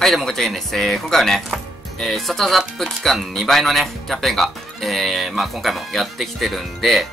はい、どうも、こちらです。えー、今回はね、えー、スタートアップ期間2倍のね、キャンペーンが、えー、まあ今回もやってきてるんで、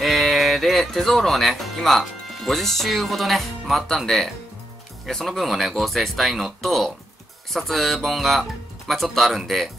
えー、で、手造論をね、今、50周ほどね、回ったんで、その分をね、合成したいのと、視察本が、まあちょっとあるんで、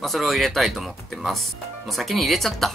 まあそれを入れたいと思ってます。もう先に入れちゃった。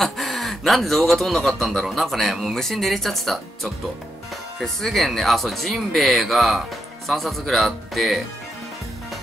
なんで動画撮んなかったんだろう。なんかね、もう無心で入れちゃってた、ちょっと。フェス弦ね、あ、そう、ジンベエが3冊ぐらいあって、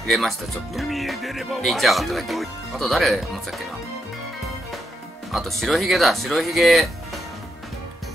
入れました、ちょっと。で、1上がっただけ。あと誰持ってたっけな。あと白ひげだ、白ひげ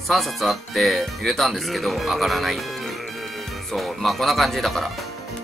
3冊あって入れたんですけど、上がらないっていう。そう、まあこんな感じだから、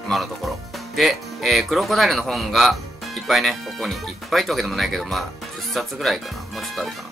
今のところ。で、えー、クロコダイルの本がいっぱいね、ここに、いっぱいってわけでもないけど、まあ10冊ぐらいかな。もうちょっとあるかな。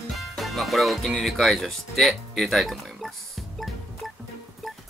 まあこれをお気に入り解除して入れたいと思います。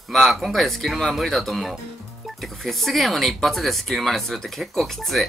まあ今回でスキルマは無理だと思う。てかフェスゲームをね、一発でスキルマにするって結構きつい。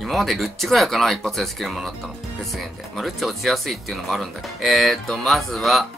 今までルッチぐらいかな、一発でスキルマになったの。フェスゲームで。まあルッチ落ちやすいっていうのもあるんだけど。えーと、まずは、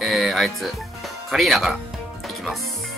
えー、あいつ、カリーナからいきます。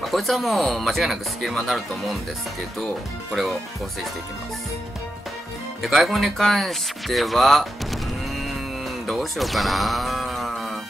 まあこいつはもう間違いなくスキルマになると思うんですけど、これを構成していきます。で、外交に関しては、うーん、どうしようかな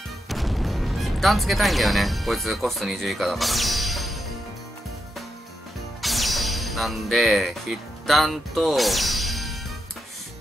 一旦つけたいんだよね。こいつコスト20以下だから。なんで、一旦と、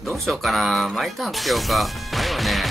どうしようかなマイターンつけようか。迷うね。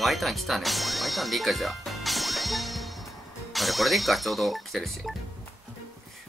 マイターン来たね。マイターンでいいか、じゃあ。あ、れこれでいいか。ちょうど来てるし。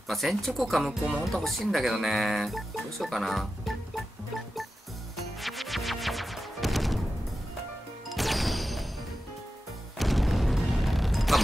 まあ、先チョコか向こうも本当は欲しいんだけどね。どうしようかな。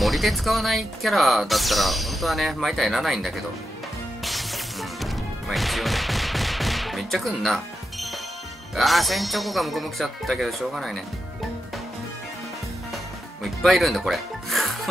森で使わないキャラだったら、本当はね、巻いたらいらないんだけど。うん。まあ一応ね。めっちゃ来んな。ああ、先チョコが向こうも来ちゃったけど、しょうがないね。もういっぱいいるんだ、これ。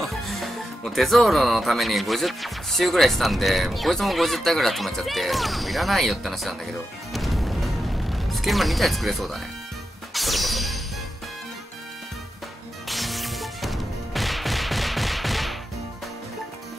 もう手ゾーロのために50周ぐらいしたんで、もうこいつも50体ぐらい集まっちゃって、もういらないよって話なんだけど。スキルマ2体作れそうだね。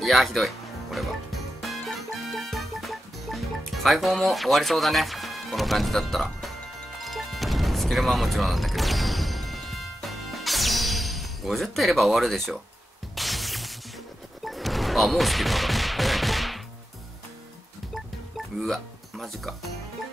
いやひどい。これは。解放も終わりそうだね。この感じだったら。スキルマはもちろんなんだけど。50体いれば終わるでしょあもうスキルマだ。うわマジか。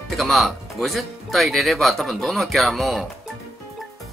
てかまあ50体入れれば多分どのキャラも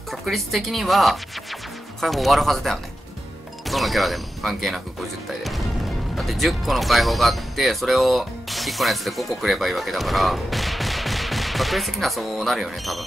確率的には解放終わるはずだよね。どのキャラでも関係なく50体で。だって10個の解放があってそれを1個のやつで5個くればいいわけだから。確率的にはそうなるよね多分。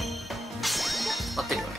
合ってるよね。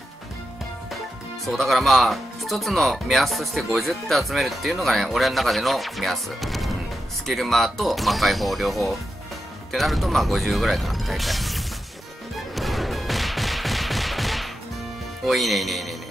そうだからまあ一つの目安として50体集めるっていうのがね俺の中での目安、うん、スキルマーと、まあ、解放両方ってなるとまあ50ぐらいかな。大体。おいいねいいねいいねいいね。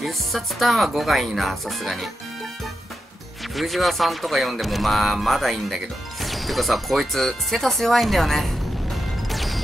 必殺ターンは5がいいなさすがに。藤原さんとか読んでもまあまだいいんだけど。てかさこいつステータス弱いんだよね。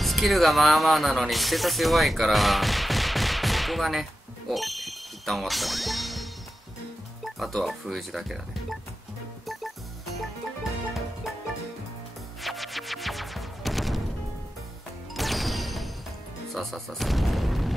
スキルがまあまあなのにステータス弱いからここがねお一旦終わった。あとは封じだけだね。さあさあさあさあ。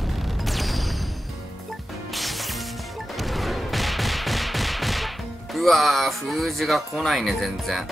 うわー封じが来ないね全然。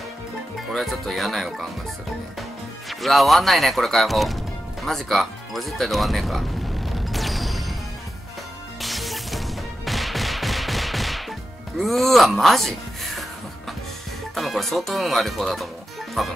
これはちょっと嫌な予感がするね。うわ終わんないねこれ解放。マジか。50体で終わんねえか。うーわマジ？多分これ相当運悪い方だと思う。多分。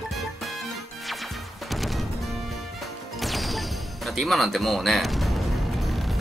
だって今なんてもうね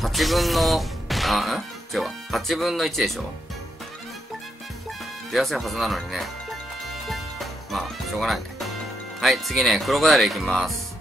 8分のあん？違うわ8分の1でしょ？出やすいはずなのにね。まあしょうがないね。はい次ねクロコダイルいきます。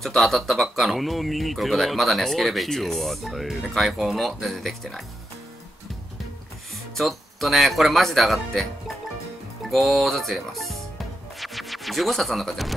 ちょっと当たったばっかのクロコダイル。まだねスケレベ1です。で解放も全然できてない。ちょっとねこれマジで上がって。5ずつ入れます。15冊あんのか全部。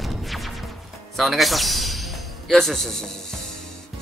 さあお願いします。よしよしよしよ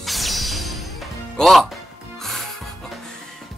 しお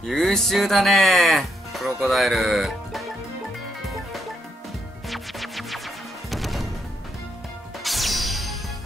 優秀だねクロコダイル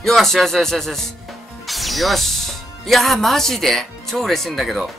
よしよしよしよしよし。よし。いやーマジで？超嬉しいんだけど。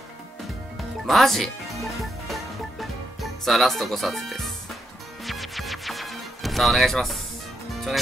マジ？さあラスト5冊です。さあお願いします。ちょお願い。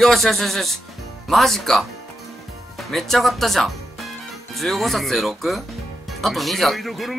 よしよしよしよし。マジか。めっちゃ上がったじゃん。15冊で 6? あと2だ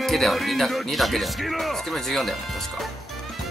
けだよ。2だ ,2 だけだよ。スキル14だよ。ね確か。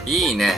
いいね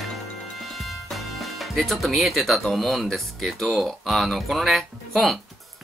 でちょっと見えてたと思うんですけどあのこのね本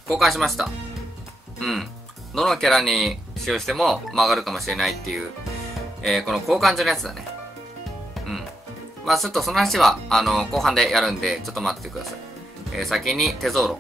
交換しました。うん。どのキャラに使用しても曲がるかもしれないっていう、えー、この交換所のやつだね。うん。まあちょっとその話はあの後半でやるんでちょっと待ってください、えー、先にテゾーロ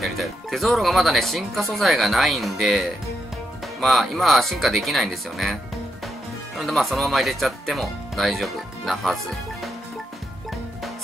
やりたい。テゾーロがまだね進化素材がないんでまあ今は進化できないんですよね。なのでまあそのまま入れちゃっても大丈夫なはず。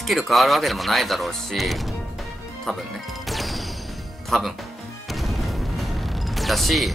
キル変わるわけでもないだろうし多分ね。多分。だし、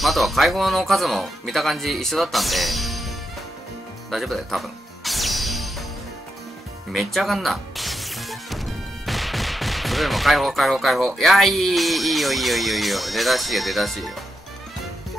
まあ、とは解放の数も見た感じ一緒だったんで大丈夫だよ多分。めっちゃ上がんな。それよりも解放解放解放。いやいいいいよいいよいいよいいよ。出だしよ出だしよ。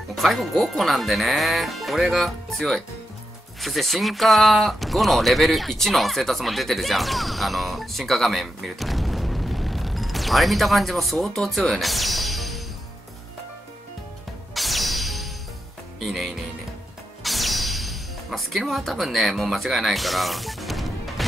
もう解放5個なんでねこれが強い。そして進化後のレベル1の生達も出てるじゃん。あの進化画面見ると。あれ見た感じも相当強いよね。いいねいいねいいね。まあスキルは多分ねもう間違いないから。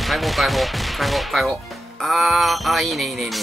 解放解放解放解放。あーあーいいねいいねいいね。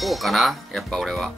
こうかなやっぱ俺は。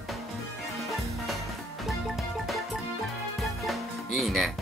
いいね。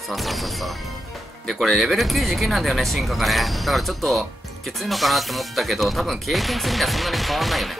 さあさあさあさあ。でこれレベル99なんだよね進化がね。だからちょっときついのかなって思ったけど多分経験的にはそんなに変わんないよね。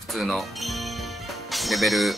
普通の。レベル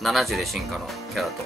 70で進化のキャラと。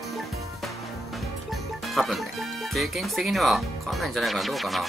多分ね。経験値的には変わんないんじゃないかな。どうかな。だ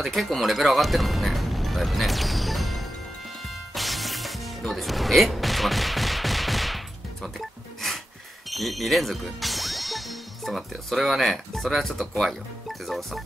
って結構もうレベル上がってるもんね。だいぶね。どうでしょう。え？ちょっと待って。ちょっと待って。2, 2連続？ちょっと待ってよ。それはねそれはちょっと怖いよ。手蔵さん。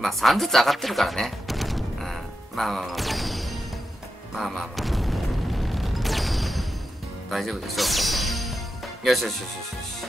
まあ3ずつ上がってるからね。うん。まあまあまあまあ。まあまあ大丈夫でしょう。よしよしよしよしち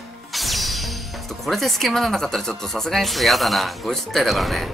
ょっとこれで隙間ななかったらちょっとさすがにちょっと嫌だな。50体だからね。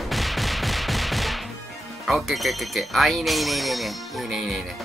あオッケーオッケーオッケー。あいいねいいねいいねいいね。いいねいいねいいね。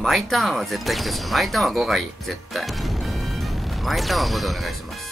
ちょっとマイターンは絶対来てほしいマイターンは5がいい絶対。マイターンは5でお願いします。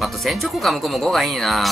あと船長効果向こうも5がいいな。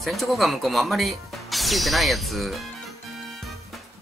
船長効果向こうもあんまりついてないやつ。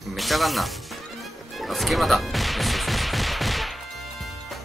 めっちゃ上がんな。あスキルまだよしよ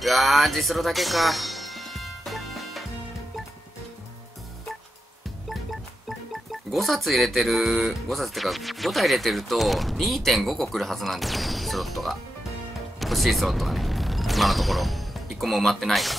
しうわージスロだけか。5冊入れてる5冊ってか5体入れてると2.5個来るはずなんですよスロットが。欲しいスロットがね今のところ。1個も埋まってないか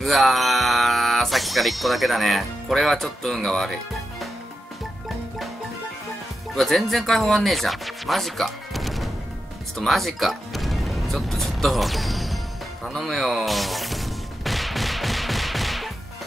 ら。うわさっきから1個だけだね。これはちょっと運が悪い。うわ全然解放終わんねえじゃん。マジか。ちょっとマジか。ちょっとちょっと。頼むよ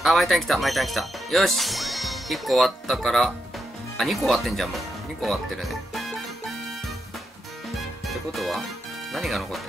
あ、マイタン来た、マイタン来た。よし !1 個終わったから、あ、2個終わってんじゃん、もう。2個終わってるね。ってことは何が残って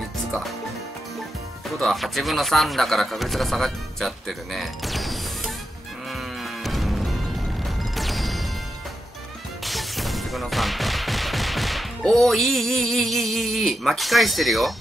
んの ?3 つか。ってことは8分の3だから確率が下がっちゃってるね。うん。8分の3か。おー、いい、いい、いい、いい、いい、いい。巻き返してるよ。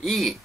いい。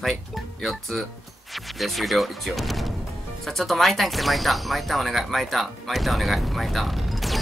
はい4つで終了一応さあちょっと巻いたん来て巻いた。巻いたんお願い。巻いた。ん巻いたんお願い。巻いた。ん本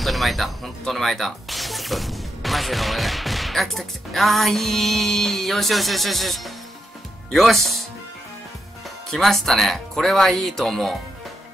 当に巻いた。ん本当に巻いた。んちょっとマジでお願い。あ来た来た。あーいい。よしよしよしよしよし。よし。来ましたね。これはいいと思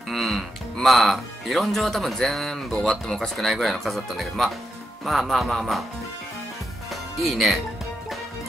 う。うん。まあ理論上は多分全部終わってもおかしくないぐらいの数だったんだけどまあまあまあまあ。まあいいね。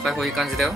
解放いい感じだよ。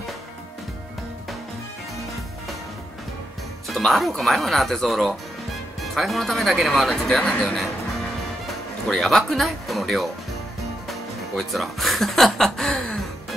とマロか迷うな、テゾーロ。解放のためだけで回るのちょっと嫌なんだよね。これやばくない？この量。こいつら。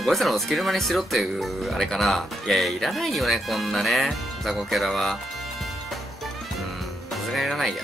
こいつらもスキルマにしろっていうあれかな。いやいやいらないよねこんなね。雑魚キャラは。うんさすがにいらないや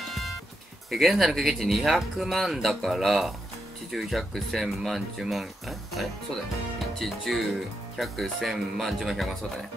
で現在の経験値200万だから1 0 1 0 0 1000万10万えあれ？そうだよね。1 1 0 1 0 0 1000万10万100万そうだね。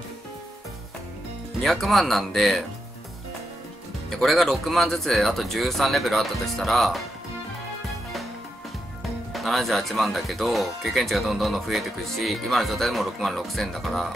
200万なんででこれが6万ずつであと13レベルあったとしたら78万だけど経験値がどんどんどん増えていくし今の状態でも6万6000だから、ま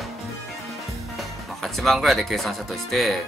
あ、8万ぐらいで計算したとして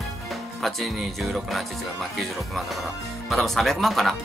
8に16の8がまあ96万だからまあ多分300万かな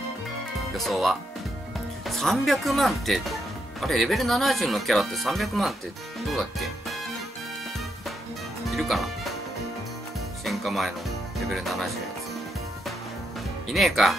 予想は。300万ってあれレベル70のキャラって300万ってどうだっけ？いるかな？前のレベル70のやついねえか。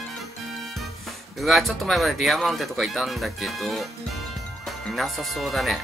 うわちょっと前までディアマンテとかいたんだけどいなさそうだね。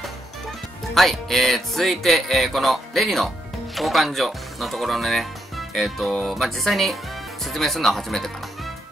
はいえー、続いて、えー、このレディの交換所のところのねえっ、ー、とまあ実際に説明するのは初めてかな。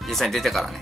実際に出てからね。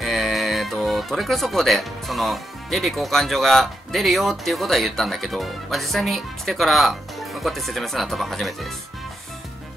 えっ、ー、とトレクル速報でそのレディ交換所が出るよっていうことは言ったんだけど、まあ、実際に来てからこうやって説明するのは多分初めてです。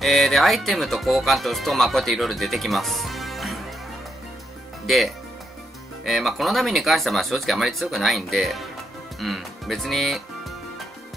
えー、でアイテムと交換と押すとまあこうやっていろいろ出てきますで、えー、まあ、この波に関してはまあ正直あまり強くないんで、うん、別に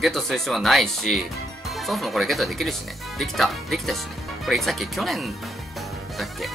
ゲットする必要はないし、そもそもこれゲットできるしね。できた、できたしね。これいつだっけ去年だっけ？ちょ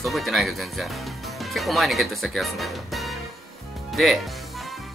っと覚えてないけど全然。結構前にゲットした気がするんだけど。で、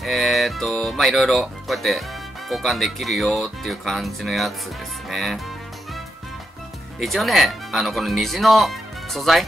えー、っと、まあいろいろこうやって交換できるよっていう感じのやつですね。一応ね、あの、この虹の素材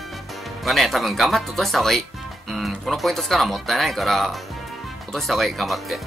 はね、多分頑張って落とした方がいい。うん、このポイント使うのはもったいないから、落とした方がいい、頑張って。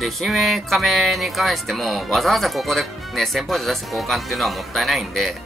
で、姫亀に関しても、わざわざここでね、1000ポイント出して交換っていうのはもったいないんで、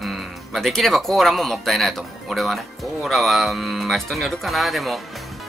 うん、まあ、できればコーラももったいないと思う。俺はね。コーラは、うん、まあ、人によるかな、でも。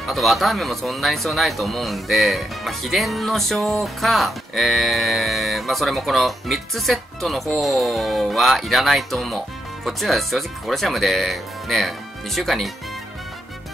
あと、綿あめもそんなに必要ないと思うんで、まあ、秘伝の章か、えー、まあ、それもこの3つセットの方はいらないと思う。こっちは正直コロシアムでね、2週間に、1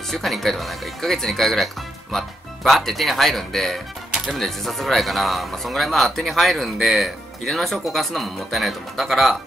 週間に1回ではないか、1ヶ月に1回ぐらいか。まあ、バーって手に入るんで、全部で自殺ぐらいかな。まあ、そんぐらいまあ手に入るんで、入れの書交換するのももったいないと思う。だから、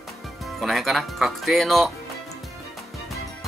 この辺かな。確定の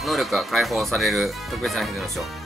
能力が解放される特別な秀の書。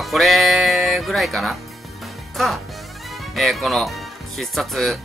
まあ、これぐらいかな。か、えー、この必殺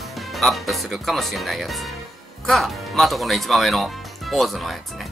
アップするかもしれないやつ。か、まあ、あとこの一番上のポーズのやつね。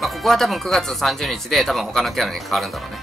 まあ、ここは多分9月30日で多分他のキャラに変わるんだろうね。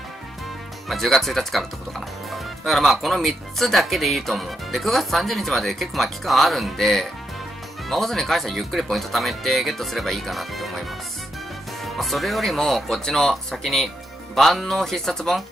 まあ、10月1日からってことかな。だからまあ、この3つだけでいいと思う。で、9月30日まで結構まあ期間あるんで、まあ、オズに関してはゆっくりポイント貯めてゲットすればいいかなって思います。まあ、それよりも、こっちの先に、万能必殺本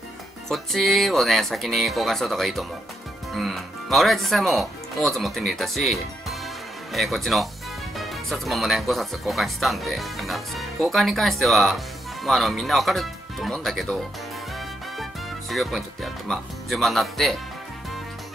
こっちをね、先に交換した方がいいと思う。うん。まあ、俺は実際もう、オーズも手に入れたし、えー、こっちの冊ももね、5冊交換したんで、なんです交換に関しては、まあ、あの、みんなわかると思うんだけど、修行ポイントってやると、まあ、順番になって、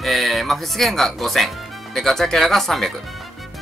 えー、まあ、フェスゲンが5000。で、ガチャキャラが300。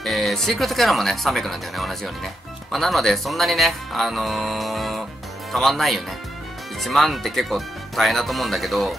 えー、シークレットキャラもね、300なんだよね、同じようにね。まあ、なので、そんなにね、あのー、たまんないよね。1万って結構大変だと思うんだけど、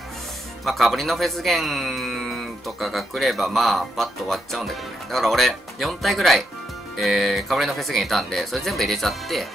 まあ、かぶりのフェスゲンとかが来れば、まあ、パッと終わっちゃうんだけどね。だから俺、4体ぐらいえー、かぶりのフェスゲンいたんで、それ全部入れちゃって、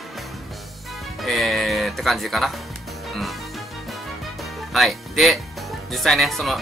えー、って感じかな。うん。はい。で、実際ね、その、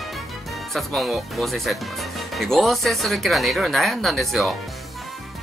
冊本を合成したいと思います。で、合成するキャラね、いろいろ悩んだんですよ。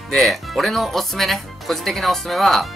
で、俺のおすすめね、個人的なおすすめは、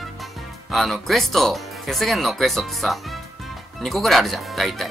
あの、クエスト、フェスゲンのクエストってさ、2個ぐらいあるじゃん、大体。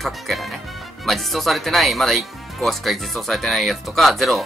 各キャラね。まあ、実装されてない、まだ1個しか実装されてないやつとか、0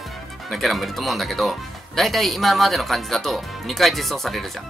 のキャラもいると思うんだけど、大体今までの感じだと2回実装されるじゃん。っ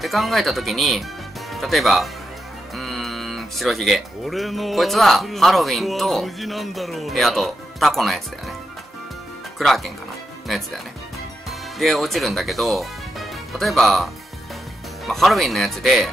て考えた時に、例えば、うーん、白ひげ。こいつはハロウィンと、え、あと、タコのやつだよね。クラーケンかな？のやつだよね。で、落ちるんだけど、例えば、まあ、ハロウィンのやつで、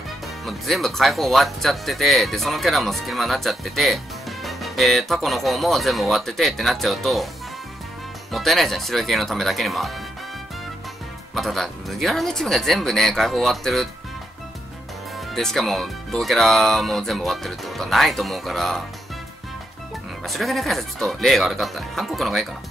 もう全部解放終わっちゃってて、で、そのキャラも隙間になっちゃってて、で、タコの方も全部終わっててってなっちゃうと、もったいないじゃん。白い系のためだけにもあるね。まあただ麦わらの一部が全部ね解放終わってる。でしかも同キャラも全部終わってるってことはないと思うから。うんまあ白毛に関してはちょっと例が悪かったね。韓国の方がいいかな。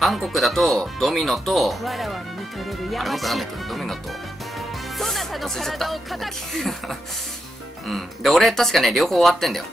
韓国だとドミノとあれ僕なんだっけ？ドミノとそなたの体を叩きうん。で俺確かね両方終わってんだよ。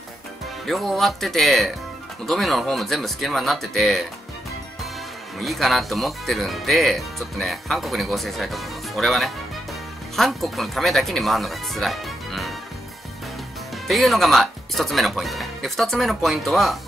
両方終わっててもうドミノの方も全部スキルマになっててもういいかなって思ってるんでちょっとね韓国に合成したいと思います。俺はね。韓国のためだけに回るのが辛い。うん。っていうのがまあ一つ目のポイントね。で二つ目のポイントは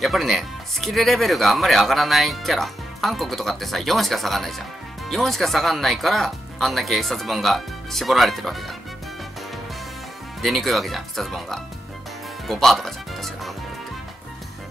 やっぱりねスキルレベルがあんまり上がらないキャラ。韓国とかってさ4しか下がんないじゃん。4しか下がんないからあんだけ必殺本が絞られてるわけじゃん。出にくいわけじゃん必殺本が。5%とかじゃん確か韓国っ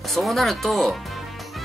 てそうなると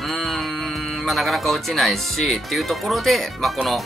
うーんまあなかなか落ちないしっていうところでまあこの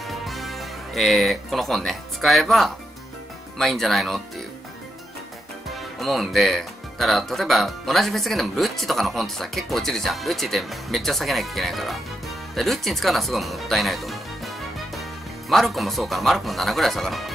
えー、この本ね使えばまあいいんじゃないのっていう。思うんでだから例えば同じフェスでもルッチとかの本ってさ結構落ちるじゃん。ルッチってめっちゃ下げなきゃいけないから。からルッチに使うのはすごいもったいないと思う。マルコもそうかな。マルコも7ぐらい下がるもんね、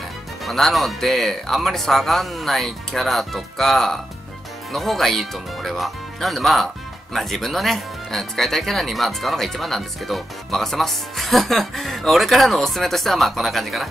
まあ、なのであんまり下がんないキャラとかの方がいいと思う俺は。なのでまあまあ自分のね、使いたいキャラにまあ使うのが一番なんですけど任せます。俺からのおすすめとしてはまあこんな感じかな、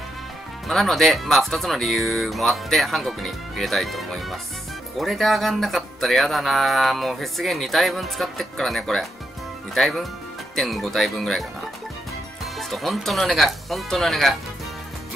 まあ、なのでまあ2つの理由もあって韓国に入れたいと思います。これで上がんなかったら嫌だな。もうフェスゲー2体分使ってっからねこれ。2体分 ?1.5 体分ぐらいかな。ちょっと本当のお願い本当のお願い。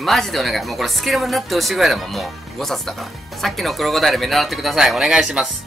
マジでお願い。もうこれスキルマになってほしいぐらいだもんもう5冊だから。さっきの黒子ダイル見習ってください。お願いします。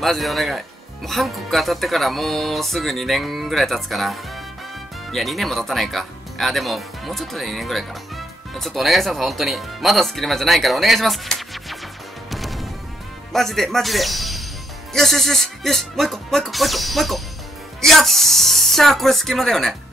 マジでお願い。もう韓国当たってからもうすぐ2年ぐらい経つかな。いや2年も経たないか。あでももうちょっとで2年ぐらいかな。ちょっとお願いします本当に。まだスキルマじゃないからお願いします。マジでマジで。よしよしよしよしもう一個もう一個もう一個もう一個。よっしゃーこれスキルマだよね。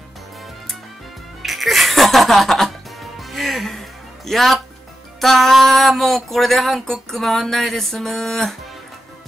やったーもうこれで韓国回んないで済む。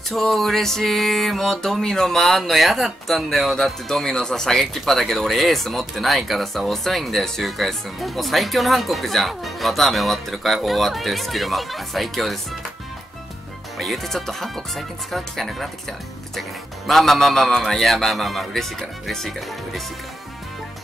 超嬉しい。もうドミノ回んの嫌だったんだよ。だってドミノさ射撃パだけど俺エース持ってないからさ遅いんだよ周回すんの。もう最強の韓国じゃん。綿飴終わってる解放終わってるスキルマンあ最強です。まあ、言うてちょっと韓国最近使う機会なくなってきたよね。ぶっちゃけね。まあまあまあまあまあまあいやまあまあまあ嬉しいから嬉しいから嬉しいから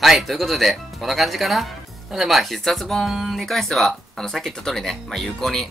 はいということでこんな感じかな。なのでまあ必殺本に関してはあのさっき言った通りね、まあ、有効に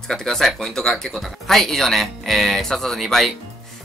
使ってください。ポイントが結構高い。はい以上ね、えー、必殺技2倍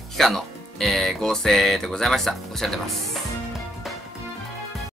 期間の、えー、合成でございました。おっしゃってます。